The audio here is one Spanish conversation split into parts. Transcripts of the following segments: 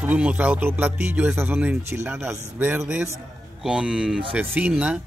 Subimos a otro platillo, estas son enchiladas verdes con cecina,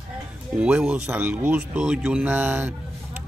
huevos al gusto y una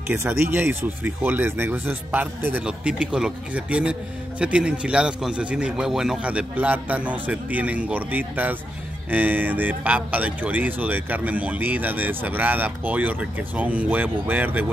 quesadilla y sus frijoles negros. Eso es parte de lo típico de lo que aquí se tiene. Se tienen enchiladas con cecina y huevo en hoja de plátano, se tienen gorditas eh, de papa, de chorizo, de carne molida, de cebrada, pollo, requesón, huevo verde.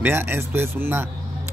Vea, esto es una,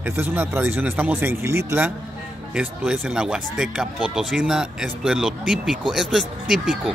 esta es una tradición. Estamos en Gilitla, esto es en la Huasteca Potosina, esto es lo típico, esto es típico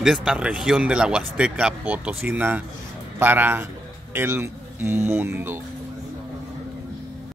de esta región de la Huasteca Potosina para el mundo.